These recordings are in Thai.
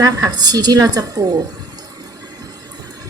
รากผักชีที่เราจะปลูก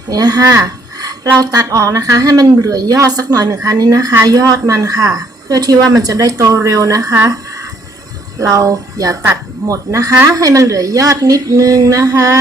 เนี่ยค่ะ เราตัดออกนะคะ ให้มันเหลือยอดสักหน่อยหนึ่งค่ะนี่นะคะ ยอดมันค่ะ เพื่อที่ว่ามันจะได้โตเร็วนะคะ เราอย่าตัดหมดนะคะ ให้มันเหลือยอดนิดนึงนะคะ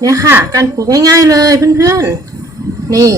เนี่ยค่ะ การปลูกง่าย ๆเลยเพื่อนๆ นี่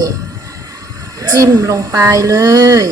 จิ้มลงไปเลย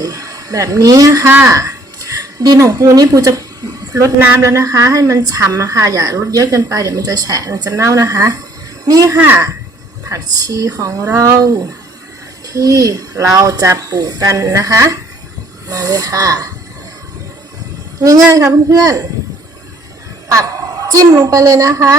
แบบนี้ค่ะดินของปูนี่ปูจะ ลดน้ำแล้วนะคะ ให้มันฉ่ำนะคะ อย่าลดเยอะเกินไปเดี๋ยวมันจะแฉะมันจะเน่านะคะ นี่ค่ะ ผักชีของเรา ที่เราจะปลูกกันนะคะ มาเลยค่ะง่ายๆค่ะเพื่อนๆปักจิ้มลงไปเลยนะคะ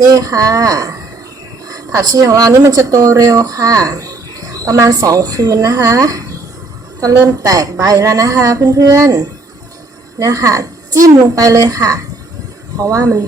นี่ค่ะ ผักชีของเรานี่มันจะโตเร็วค่ะ ประมาณสองคืนนะคะ ก็เริ่มแตกใบแล้วนะคะ เพื่อนๆ นะคะจิ้มลงไปเลยค่ะ เพราะว่ามัน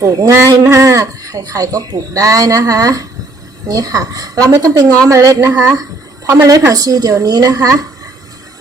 ปลูกง่ายมาก ใครๆก็ปลูกได้นะคะ นี่ค่ะ เราไม่ต้องไปง้อเมล็ดนะคะ เพราะเมล็ดผักชีเดี๋ยวนี้นะคะ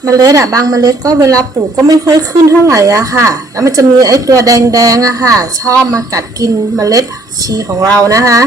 เมล็ดอะบางเมล็ดก็เวลาปลูกก็ไม่ค่อยขึ้นเท่าไหร่อะค่ะ แล้วมันจะมีไอ้ตัวแดงๆอะค่ะ ชอบมากัดกินเมล็ดผักชีของเรานะคะ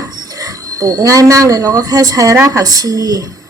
ปลูกง่ายมากเลยเราก็แค่ใช้รากผักชี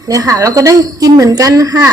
เนี่ยค่ะเราก็ได้กินเหมือนกันค่ะ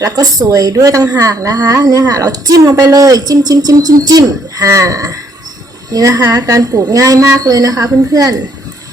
แล้วก็สวยด้วยต่างหากนะคะ เนี่ยค่ะ เราจิ้มลงไปเลยจิ้มจิ้มจิ้มจิ้มจิ้มฮ่านี่นะคะ การปลูกง่ายมากเลยนะคะ เพื่อน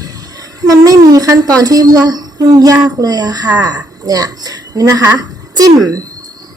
ๆ มันไม่มีขั้นตอนที่ว่ายุ่งยากเลยอะค่ะ เนี่ยนี่นะคะ จิ้ม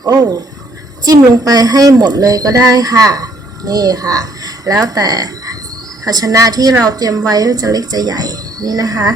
โอ้จิ้มลงไปให้หมดเลยก็ได้ค่ะ นี่ค่ะ แล้วแต่ภาชนะที่เราเตรียมไว้จะเล็กจะใหญ่นี่นะคะ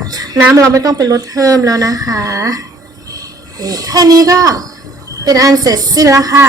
น้ำเราไม่ต้องไปลดเพิ่มแล้วนะคะ แค่นี้ก็เป็นอันเสร็จสิ้นแล้วค่ะ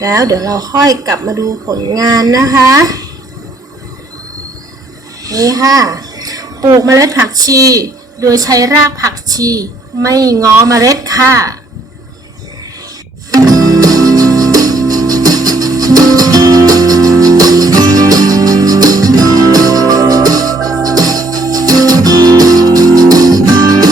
แล้วเดี๋ยวเราค่อยกลับมาดูผลงานนะคะ นี่ค่ะปลูกเมล็ดผักชี โดยใช้รากผักชี ไม่งอเมล็ดค่ะ